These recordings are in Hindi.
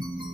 तुमको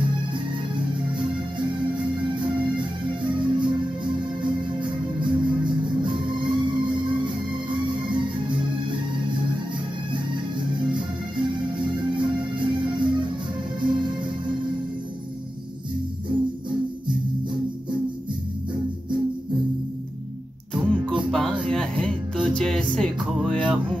जैसे खोया हूँ।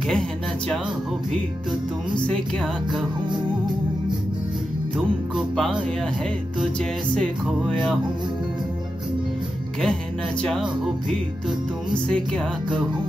कहना चाहो भी तो तुमसे क्या कहूँ? तुमको पाया है तो जैसे खोया हूँ। कहना चाहो भी तो तुमसे क्या कहूँ?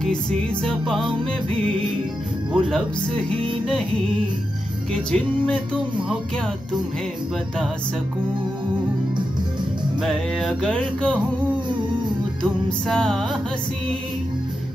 किसी जबान में भी वो लफ्ज ही नहीं कि जिनमें तुम हो क्या तुम्हें बता सकूँ? मैं अगर कहूँ तुम सा हसी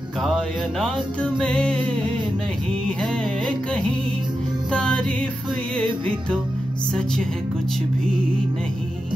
कायनात में नहीं है कहीं। तारीफ़ ये भी तो सच है, कुछ भी नहीं।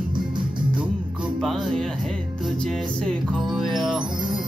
तुमको पाया है तो जैसे खोया हूँ।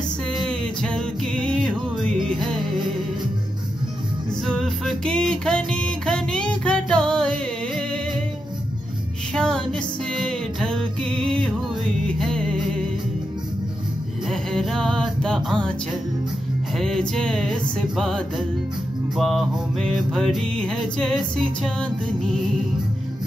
से झलकी हुई है। जुल्फ की खनी खनी घटाए शान से ढलकी हुई है। लहराता आंचल है जैसे बादल, बाहों में भरी है जैसी चांदनी,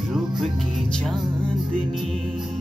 रूप की चांदनी।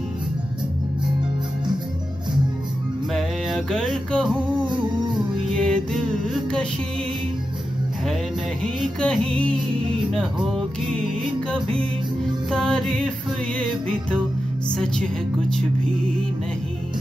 अगर कहूँ ये दिलकशी है नहीं कहीं, न होगी कभी। तारीफ़ ये भी तो सच है, कुछ भी नहीं।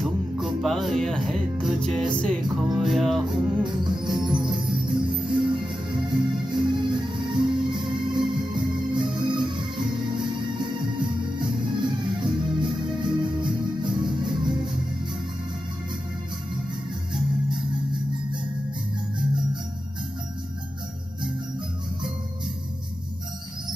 तुमको पाया है तो जैसे खोया हूँ।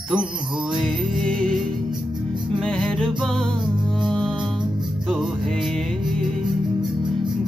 तुम हुए मेहरबान तो है ये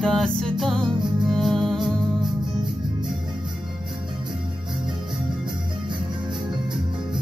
दास्तां।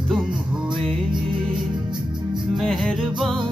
तुम हुए मेहरबान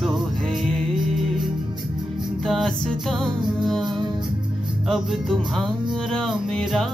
तो है ये दास्तां। अब तुम्हारा मेरा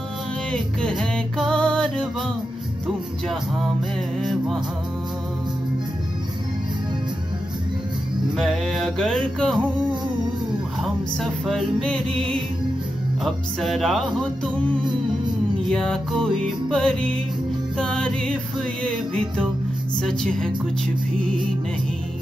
एक है कारवां तुम जहाँ, मैं वहाँ। मैं अगर कहूँ, हम सफ़र मेरी, अप्सरा हो तुम या कोई परी, तारीफ़ ये भी तो सच है, कुछ भी नहीं।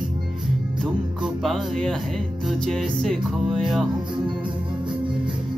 तुमको पाया है तो जैसे खोया हूँ।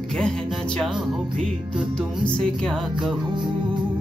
कहना चाहो भी तो तुमसे क्या कहूँ?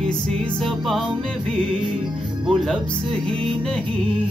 किसी जबान में भी वो लफ्ज ही नहीं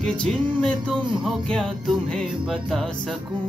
कि जिनमें तुम हो क्या तुम्हें बता सकूँ।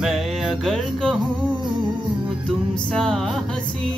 मैं अगर कहूँ तुम सा हसी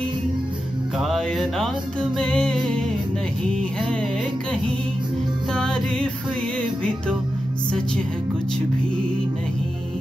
कायनात में नहीं है कहीं, तारीफ़ ये भी तो सच है कुछ भी नहीं।